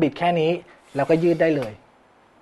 บิดแค่นี้แล้วก็ยืดได้เลย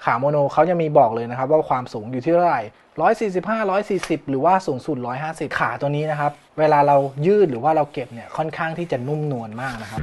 ขาโมโนเขาจะมีบอกเลยนะครับ ว่าความสูงอยู่ที่เท่าไหร่ 145 140 หรือว่าสูงสุด 150 ขาตัวนี้นะครับ เวลาเรายืดหรือว่าเราเก็บเนี่ยค่อนข้างที่จะนุ่มนวลมากนะครับ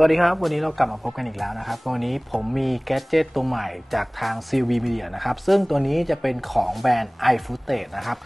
วัสดีครับ วันนี้เรากลับมาพบกันอีกแล้วนะครับ วันนี้ผมมีแกดเจตตัวใหม่จากทาง CLB Media นะครับ ซึ่งตัวนี้จะเป็นของแบรนด์ iFootage นะครับ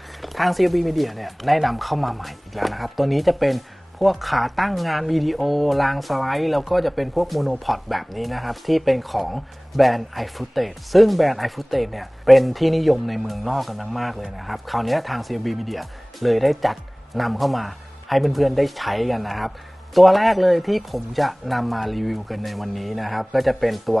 ทาง CLB Media เนี่ยได้นำเข้ามาใหม่อีกแล้วนะครับ ตัวนี้จะเป็นพวกขาตั้งงานวิดีโอรางสไลด์ แล้วก็จะเป็นพวกโมโนพอดแบบนี้นะครับ ที่เป็นของแบรนด์ iFootage ซึ่งแบรนด์ iFootage เนี่ยเป็นที่นิยมในเมืองนอกกันมากๆเลยนะครับ คราวนี้ทาง CLB Media เลยได้จัดนำเข้ามาให้เพื่อนๆได้ใช้กันนะครับ ตัวแรกเลยที่ผมจะนำมารีวิวกันในวันนี้นะครับ ก็จะเป็นตัว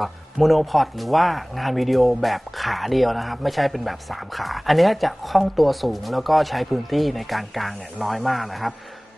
โมโนพอดหรือว่างานวิดีโอแบบขาเดียวนะครับ ไม่ใช่เป็นแบบ 3 ขา อันนี้จะคล่องตัวสูงแล้วก็ใช้พื้นที่ในการกลางเนี่ยน้อยมากนะครับ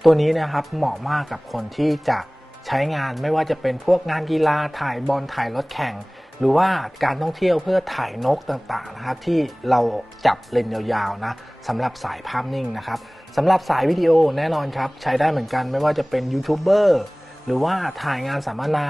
ตัวนี้นะครับเหมาะมากกับคนที่จะใช้งานไม่ว่าจะเป็นพวกงานกีฬาถ่ายบอลถ่ายรถแข่ง หรือว่าการท่องเที่ยวเพื่อถ่ายนกต่างๆนะครับที่เราจับเลนยาวๆนะสำหรับสายภาพนิ่งนะครับ สำหรับสายวิดีโอแน่นอนครับ ใช้ได้เหมือนกันไม่ว่าจะเป็นยูทูบเบอร์หรือว่าถ่ายงานสัมมนา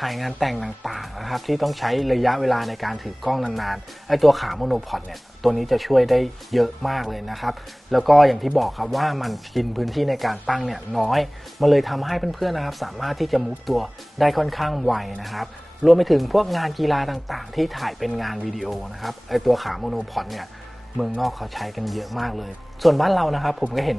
ถ่ายงานแต่งต่างๆนะครับที่ต้องใช้ระยะเวลาในการถือกล้องนานๆไอตัวขาโมโนพอดเนี่ยตัวนี้จะช่วยได้เยอะมากเลยนะครับ แล้วก็อย่างที่บอกครับว่ามันกินพื้นที่ในการตั้งเนี่ยน้อย มันเลยทำให้เพื่อนๆนะครับ สามารถที่จะมุฟตัวได้ค่อนข้างไวนะครับรวมไปถึงพวกงานกีฬาต่างๆ ที่ถ่ายเป็นงานวิดีโอนะครับไอตัวขาโมโนพอดเนี่ย เมืองนอกเขาใช้กันเยอะมากเลย ส่วนบ้านเรานะครับผมก็เห็น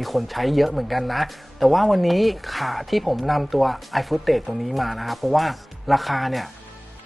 มีคนใช้เยอะเหมือนกันนะ แต่ว่าวันนี้ขาที่ผมนำตัว iFootage ตัวนี้มานะครับ เพราะว่าราคาเนี่ย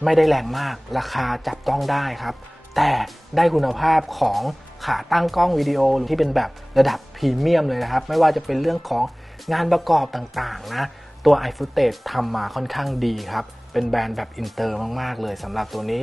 ไม่ได้แรงมาก ราคาจับต้องได้ครับ แต่ได้คุณภาพของขาตั้งกล้องวิดีโอหรือที่เป็นแบบระดับพรีเมียมเลยนะครับ ไม่ว่าจะเป็นเรื่องของงานประกอบต่างๆนะตัว iFootage ทำมาค่อนข้างดีครับ เป็นแบรนด์แบบอินเตอร์มากๆเลยสำหรับตัวนี้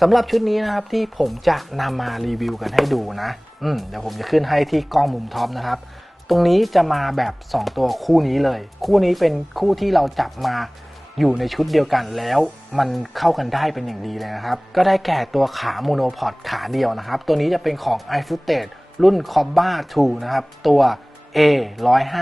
สำหรับชุดนี้นะครับที่ผมจะนำมารีวิวกันให้ดูนะ อืมเดี๋ยวผมจะขึ้นให้ที่กล้องมุมท็อปนะครับ ตรงนี้จะมาแบบ 2 ตัวคู่นี้เลย คู่นี้เป็นคู่ที่เราจับมาอยู่ในชุดเดียวกันแล้วมันเข้ากันได้เป็นอย่างดีเลยนะครับ ก็ได้แก่ตัวขาโมโนพอดขาเดียวนะครับ ตัวนี้จะเป็นของ iFootage รุ่น cobba 2 นะครับ ตัว A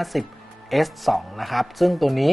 150 S2 นะครับ ซึ่งตัวนี้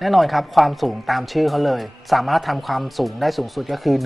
แน่นอนครับความสูงตามชื่อเขาเลย สามารถทำความสูงได้สูงสุดก็คือ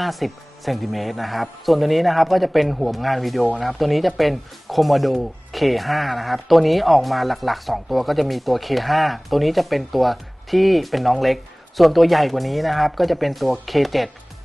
50เซนติเมตรนะครับ ส่วนตัวนี้นะครับก็จะเป็นหัวงานวิดีโอนะครับ ตัวนี้จะเป็น Komodo K5 นะครับ ตัวนี้ออกมาหลักๆ 2 ตัวก็จะมีตัว K5 ตัวนี้จะเป็นตัวที่เป็นน้องเล็ก ส่วนตัวใหญ่กว่านี้นะครับ ก็จะเป็นตัว K7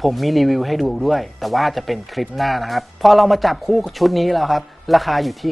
ผมมีรีวิวให้ดูด้วย แต่ว่าจะเป็นคลิปหน้านะครับ พอเรามาจับคู่ชุดนี้แล้วครับ ราคาอยู่ที่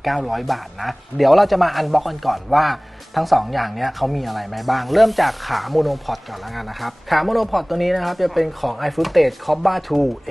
9,900 บาทนะ เดี๋ยวเราจะมาอันบ็อกกันก่อนว่า ทั้ง 2 อย่างนี้เขามีอะไรไหมบ้าง เริ่มจากขาโมโนพอดก่อนแล้วกันนะครับ ขาโมโนพอดตัวนี้นะครับ จะเป็นของ iFootage c o b a 2 A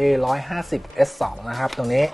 150 S2 นะครับตรงนี้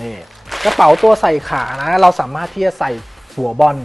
นี่กระเป๋าตัวใส่ขานะ เราสามารถที่จะใส่หัวบอล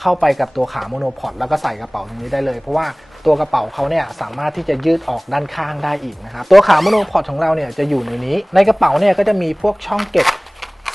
เข้าไปกับตัวขาโมโนพอดแล้วก็ใส่กระเป๋าตรงนี้ได้เลย เพราะว่าตัวกระเป๋าเขาเนี่ยสามารถที่จะยืดออกด้านข้างได้อีกนะครับ ตัวขาโมโนพอดของเราเนี่ยจะอยู่ในนี้ ในกระเป๋าเนี่ยก็จะมีพวกช่องเก็บ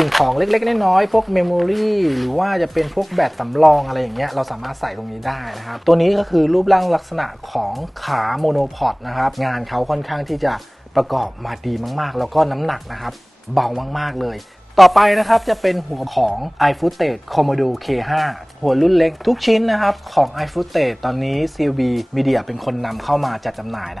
สิ่งของเล็กๆน้อยๆพวกเมมโมรีหรือว่าจะเป็นพวกแบตสำรองอะไรอย่างเงี้ยเราสามารถใส่ตรงนี้ได้นะครับ ตัวนี้ก็คือรูปร่างลักษณะของขาโมโนพอดนะครับ งานเขาค่อนข้างที่จะประกอบมาดีมากๆ แล้วก็น้ำหนักนะครับ เบามากๆเลย ต่อไปนะครับจะเป็นหัวของ iFootage Komodo K5 หัวรุ่นเล็กทุกชิ้นนะครับของ iFootage ตอนนี้ CLB Media เป็นคนนำเข้ามาจัดจำหน่ายน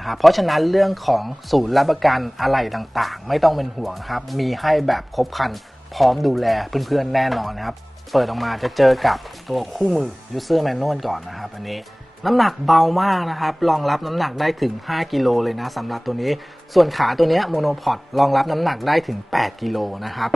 ะครับ เพราะฉะนั้นเรื่องของศูนย์รับประกันอะไรต่างๆ ไม่ต้องเป็นห่วงนะครับ มีให้แบบครบครัน พร้อมดูแลเพื่อนๆแน่นอนนะครับ เปิดออกมาจะเจอกับตัวคู่มือ User Manual ก่อนนะครับ อันนี้น้ำหนักเบามากนะครับ รองรับน้ำหนักได้ถึง 5 กิโลเลยนะสำหรับตัวนี้ ส่วนขาตัวนี้โมโนพอดรองรับน้ำหนักได้ถึง 8 กิโลนะครับ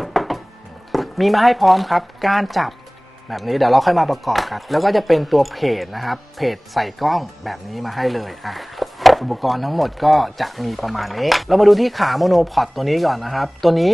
มีมาให้พร้อมครับก้านจับแบบนี้เดี๋ยวเราค่อยมาประกอบกัน แล้วก็จะเป็นตัวเพจนะครับ เพจใส่กล้องแบบนี้มาให้เลยอะอุปกรณ์ทั้งหมดก็จะมีประมาณนี้ เรามาดูที่ขาโมโนพอดตัวนี้ก่อนนะครับ ตัวนี้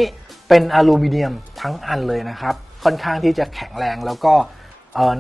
เป็นอลูมิเนียมทั้งอันเลยนะครับ ค่อนข้างที่จะแข็งแรงแล้วก็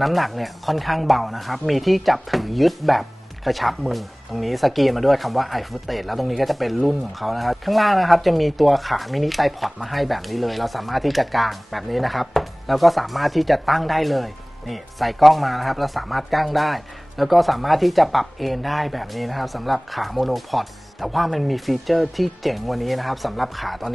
น้ำหนักเนี่ยค่อนข้างเบานะครับ มีที่จับถือยึดแบบกระชับมือ ตรงนี้สกรีนมาด้วยคำว่า iFootage แล้วตรงนี้ก็จะเป็นรุ่นของเขานะครับ ข้างล่างนะครับจะมีตัวขามินิไตพอดมาให้แบบนี้เลย เราสามารถที่จะกางแบบนี้นะครับ แล้วก็สามารถที่จะตั้งได้เลยนี่ใส่กล้องมานะครับ เราสามารถตั้งได้ แล้วก็สามารถที่จะปรับเอนได้แบบนี้นะครับสำหรับขาโมโนพอดแต่ว่ามันมีฟีเจอร์ที่เจ๋งกว่านี้นะครับสำหรับขาตัว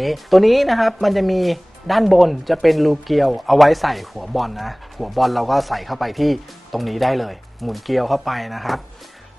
นี้ ตัวนี้นะครับมันจะมีด้านบนจะเป็นรูเกลียวเอาไว้ใส่หัวบอลนะ หัวบอลเราก็ใส่เข้าไปที่ตรงนี้ได้เลย หมุนเกลียวเข้าไปนะครับ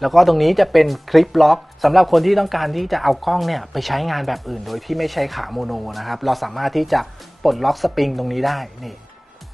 แล้วก็ตรงนี้จะเป็นคลิปล็อกสำหรับคนที่ต้องการที่จะเอากล้องเนี่ยไปใช้งานแบบอื่น โดยที่ไม่ใช้ขาโมโนนะครับ เราสามารถที่จะปลดล็อกสปริงตรงนี้ได้นี่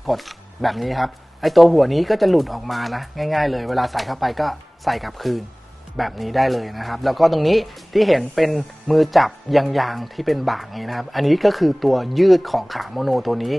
กดแบบนี้ครับ ไอตัวหัวนี้ก็จะหลุดออกมานะ ง่าย ๆ เลย เวลาใส่เข้าไปก็ใส่กลับคืนแบบนี้ได้เลยนะครับ แล้วก็ตรงนี้ที่เห็นเป็นมือจับยางๆที่เป็นบากนี้นะครับ อันนี้ก็คือตัวยืดของขาโมโนตัวนี้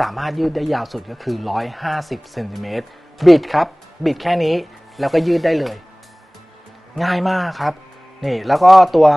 สามารถยืดได้ยาวสุดก็คือ 150เซนติเมตรบิดครับ บิดแค่นี้แล้วก็ยืดได้เลย ง่ายมากครับนี่แล้วก็ตัว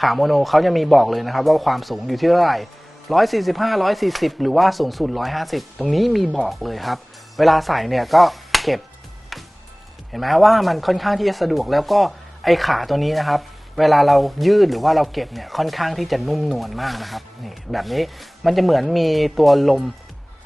ขาโมโนเขาจะมีบอกเลยนะครับ ว่าความสูงอยู่ที่เท่าไหร่145 140 หรือว่าสูงสุด 150 ตรงนี้มีบอกเลยครับ เวลาใส่เนี่ยก็เก็บ เห็นไหมว่ามันค่อนข้างที่จะสะดวกแล้วก็ไอขาตัวนี้นะครับ เวลาเรายืดหรือว่าเราเก็บเนี่ยค่อนข้างที่จะนุ่มนวลมากนะครับนี่แบบนี้มันจะเหมือนมีตัวลม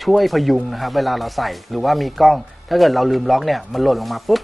ช่วยพยุงนะครับ เวลาเราใส่หรือว่ามีกล้อง ถ้าเกิดเราลืมล็อกเนี่ยมันหล่นลงมาปุ๊บ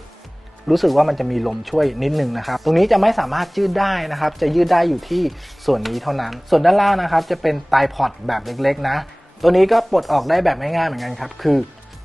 รู้สึกว่ามันจะมีลมช่วยนิดนึงนะครับ ตรงนี้จะไม่สามารถยืดได้นะครับ จะยืดได้อยู่ที่ส่วนนี้เท่านั้น ส่วนด้านล่างนะครับ จะเป็นไตพอดแบบเล็กๆนะ ตัวนี้ก็ปลดออกได้แบบง่ายๆเหมือนกันครับ คือ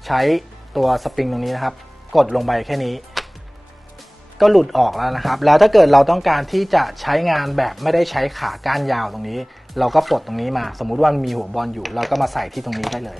ใช้ตัวสปริงตรงนี้นะครับ กดลงไปแค่นี้ ก็หลุดออกแล้วนะครับ แล้วถ้าเกิดเราต้องการที่จะใช้งานแบบไม่ได้ใช้ขาก้านยาวตรงนี้ เราก็ปลดตรงนี้มา สมมุติว่ามันมีหัวบอลอยู่ เราก็มาใส่ที่ตรงนี้ได้เลย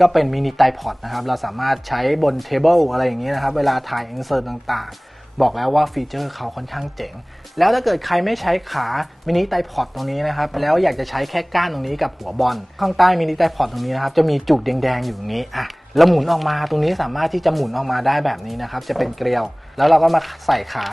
ก็เป็นมินิไตพอดนะครับ เราสามารถใช้บนเทเบิลอะไรอย่างนี้นะครับ เวลาถ่ายอินเสิร์ตต่างๆ บอกแล้วว่าฟีเจอร์เขาค่อนข้างเจ๋ง แล้วถ้าเกิดใครไม่ใช้ขามินิไตพอดตรงนี้นะครับ แล้วอยากจะใช้แค่ก้านตรงนี้กับหัวบอล ข้างใต้มินิไตพอดตรงนี้นะครับ จะมีจุดแดงๆอยู่ตรงนี้อะ แล้วหมุนออกมาตรงนี้สามารถที่จะหมุนออกมาได้แบบนี้นะครับ จะเป็นเกลียว แล้วเราก็มาใส่ขา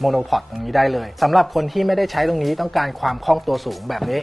โมโนพอดตรงนี้ได้เลยสำหรับคนที่ไม่ได้ใช้ตรงนี้ต้องการความคล่องตัวสูงแบบนี้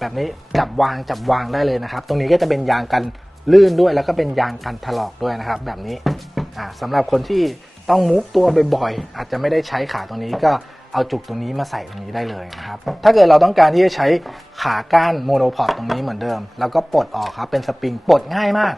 แบบนี้จับวางจับวางได้เลยนะครับ ตรงนี้ก็จะเป็นยางกันลื่นด้วยแล้วก็เป็นยางกันถลอกด้วยนะครับ แบบนี้อ่าสำหรับคนที่ต้องมูฟตัวบ่อยๆอาจจะไม่ได้ใช้ขาตรงนี้ก็เอาจุกตรงนี้มาใส่ตรงนี้ได้เลยนะครับ ถ้าเกิดเราต้องการที่จะใช้ขาก้านโมโนพอดตรงนี้เหมือนเดิม แล้วก็ปลดออกครับ เป็นสปริง ปลดง่ายมาก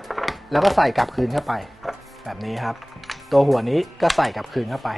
แล้วก็ใส่กลับคืนเข้าไป แบบนี้ครับ ตัวหัวนี้ก็ใส่กลับคืนเข้าไป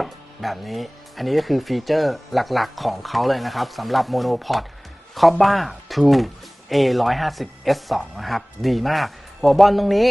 แบบนี้ อันนี้ก็คือฟีเจอร์หลักๆของเขาเลยนะครับสำหรับโมโนพอด c o b a 2 A 150 S 2 นะครับ ดีมาก หัวบอลตรงนี้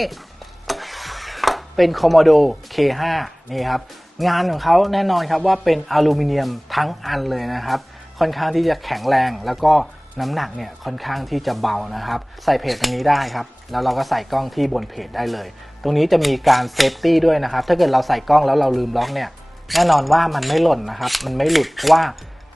เป็น Commodore K5 นี่ครับ งานของเขาแน่นอนครับว่าเป็นอลูมิเนียมทั้งอันเลยนะครับ ค่อนข้างที่จะแข็งแรงแล้วก็ น้ำหนักเนี่ยค่อนข้างที่จะเบานะครับ ใส่เพจตรงนี้ได้ครับ แล้วเราก็ใส่กล้องที่บนเพจได้เลย ตรงนี้จะมีการเซฟตี้ด้วยนะครับ ถ้าเกิดเราใส่กล้องแล้วเราลืมล็อกเนี่ย แน่นอนว่ามันไม่หล่นนะครับ มันไม่หลุดเพราะว่า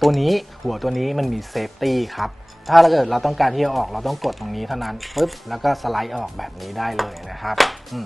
ตัวนี้หัวตัวนี้มันมีเซฟตี้ครับ ถ้าเราเกิดเราต้องการที่จะออกเราต้องกดตรงนี้เท่านั้นปุ๊บแล้วก็สไลด์ออกแบบนี้ได้เลยนะครับอืม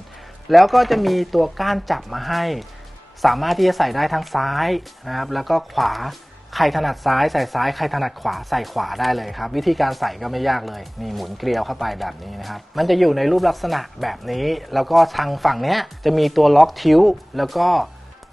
แล้วก็จะมีตัวก้านจับมาให้ สามารถที่จะใส่ได้ทั้งซ้ายนะครับ แล้วก็ขวา ใครถนัดซ้ายใส่ซ้าย ใครถนัดขวาใส่ขวาได้เลยครับ วิธีการใส่ก็ไม่ยากเลยนี่หมุนเกลียวเข้าไปแบบนี้นะครับ มันจะอยู่ในรูปลักษณะแบบนี้ แล้วก็ทางฝั่งนี้จะมีตัวล็อกทิ้ว แล้วก็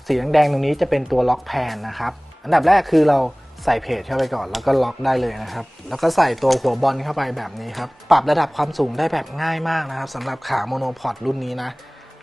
สีแดงๆตรงนี้จะเป็นตัวล็อกแพนนะครับอันดับแรกคือเราใส่เพจเข้าไปก่อนแล้วก็ล็อกได้เลยนะครับ แล้วก็ใส่ตัวหัวบอลเข้าไปแบบนี้ครับ ปรับระดับความสูงได้แบบง่ายมากนะครับสำหรับขาโมโนพอดรุ่นนี้นะ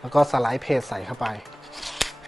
แล้วก็สไลด์เพจใส่เข้าไป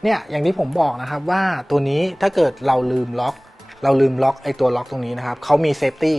เนี่ยอย่างที่ผมบอกนะครับว่าตัวนี้ถ้าเกิดเราลืมล็อก เราลืมล็อกไอตัวล็อกตรงนี้นะครับเขามีเซฟตี้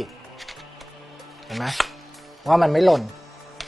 เห็นไหมว่ามันไม่หล่น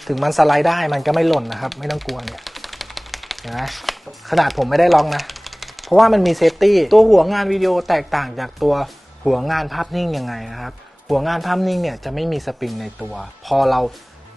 ถึงมันสไลด์ได้มันก็ไม่หล่นนะครับ ไม่ต้องกลัวเนี่ยเห็นไหมขนาดผมไม่ได้ล็อกนะ เพราะว่ามันมีเซฟตี้ตัวหัวงานวิดีโอแตกต่างจากตัวหัวงานภาพนิ่งยังไงนะครับ หัวงานภาพนิ่งเนี่ยจะไม่มีสปริงในตัว พอเรา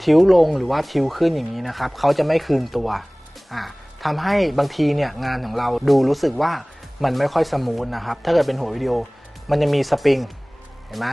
ทิ้วลงหรือว่าทิ้วขึ้นอย่างนี้นะครับเขาจะไม่คืนตัวอ่าทำให้บางทีเนี่ยงานของเราดูรู้สึกว่ามันไม่ค่อยสมูทนะครับ ถ้าเกิดเป็นหัววิดีโอ มันจะมีสปริงเห็นไหม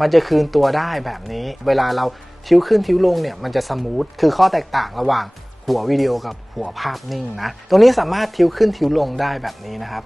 มันจะคืนตัวได้แบบนี้ เวลาเราทิ้วขึ้นทิ้วลงเนี่ยมันจะสมูทคือข้อแตกต่างระหว่างหัววิดีโอกับหัวภาพนิ่งนะตรงนี้สามารถทิ้วขึ้นทิ้วลงได้แบบนี้นะครับ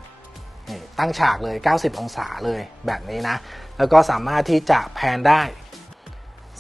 ตั้งฉากเลย 90 องศาเลยแบบนี้นะ แล้วก็สามารถที่จะแพนได้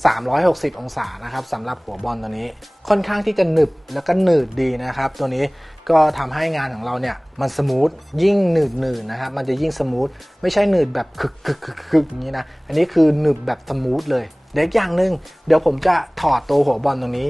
360 องศานะครับสำหรับหัวบอลตัวนี้ค่อนข้างที่จะหนึบแล้วก็หนืดดีนะครับ ตัวนี้ก็ทำให้งานของเราเนี่ยมันสมูทยิ่งหนืดหนืดนะครับ มันจะยิ่งสมูทไม่ใช่หนืดแบบคึกคึกคึกคึกอย่างนี้นะ อันนี้คือหนึบแบบสมูทเลยเด็กอย่างหนึ่งเดี๋ยวผมจะถอดตัวหัวบอลตรงนี้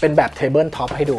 เป็นแบบเทเบิลท็อปให้ดู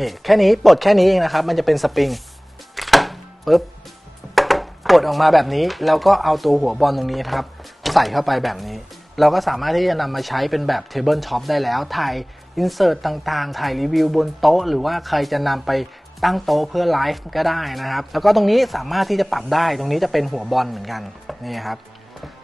นี่แค่นี้ปลดแค่นี้เองนะครับ มันจะเป็นสปริงปุ๊บปลดออกมาแบบนี้ แล้วก็เอาตัวหัวบอลตรงนี้ครับ ใส่เข้าไปแบบนี้ เราก็สามารถที่จะนำมาใช้เป็นแบบ Tabletop ได้แล้ว ถ่ายอินเสิร์ตต่างๆ ถ่ายรีวิวบนโต๊ะ หรือว่าใครจะนำไปตั้งโต๊ะเพื่อไลฟ์ก็ได้นะครับ แล้วก็ตรงนี้สามารถที่จะปรับได้ ตรงนี้จะเป็นหัวบอลเหมือนกัน นี่ครับ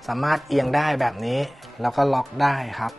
สามารถเอียงได้แบบนี้ แล้วก็ล็อกได้ครับ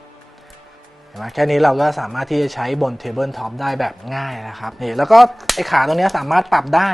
เห็นไหมแค่นี้เราก็สามารถที่จะใช้บนเทเบิลท็อปได้แบบง่ายนะครับนี่แล้วก็ไอขาตรงนี้สามารถปรับได้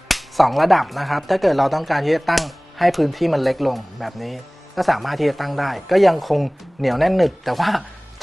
2 ระดับนะครับ ถ้าเกิดเราต้องการที่จะตั้งให้พื้นที่มันเล็กลงแบบนี้ ก็สามารถที่จะตั้งได้ ก็ยังคงเหนียวแน่นหนึบแต่ว่า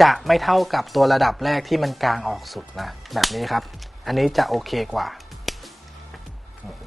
จะไม่เท่ากับตัวระดับแรกที่มันกลางออกสุดนะแบบนี้ครับ อันนี้จะโอเคกว่า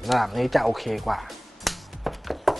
ระดับนี้จะโอเคกว่า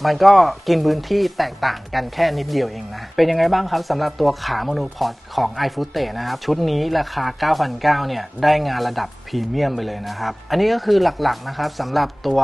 มันก็กินพื้นที่แตกต่างกันแค่นิดเดียวเองนะ เป็นยังไงบ้างครับสำหรับตัวขาโมโนพอร์ตของ i f o o t e นะครับ ชุดนี้ราคา 9,900เนี่ยได้งานระดับพรีเมียมไปเลยนะครับ อันนี้ก็คือหลักๆนะครับสำหรับตัว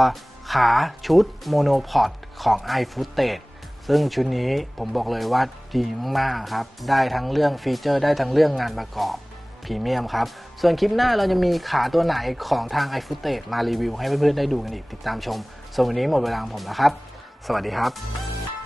ขาชุดโมโนพอร์ตของ i f o o t e ซึ่งชุดนี้ผมบอกเลยว่าดีมากๆครับ ได้ทั้งเรื่องฟีเจอร์ ได้ทั้งเรื่องงานประกอบพรีเมียมครับ ส่วนคลิปหน้าเราจะมีขาตัวไหนของทาง i f o o t e มารีวิวให้เพื่อนๆได้ดูกันอีกติดตามชมส่วนวันนี้หมดเวลาของผมแล้วครับ สวัสดีครับ